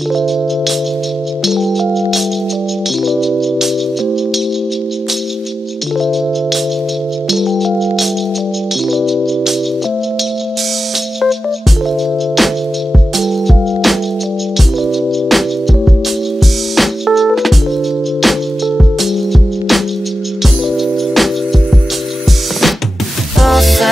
Música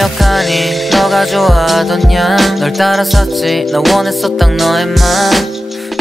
기억하니 너가 좋아하던 양널 따랐었지. 나 원했어 딱 너의 맘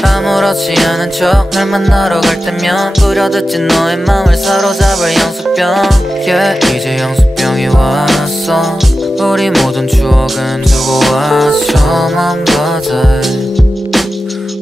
아무렇지 않은 척 날 만나러 갈 때면 뿌려듣지 너의 맘을 사로잡을 영수병. Yeah, 이제 영수병이 왔어. 우리 모든 추억은 두고 왔어. 맘바다에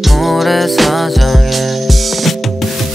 모래사장에.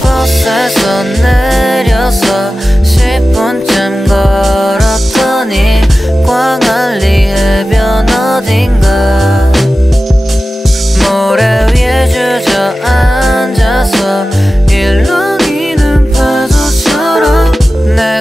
버스에서 내려서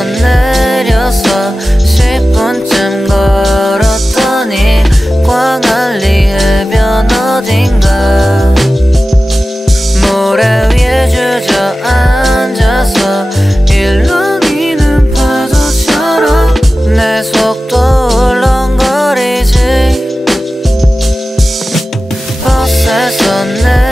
없네.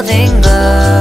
holding on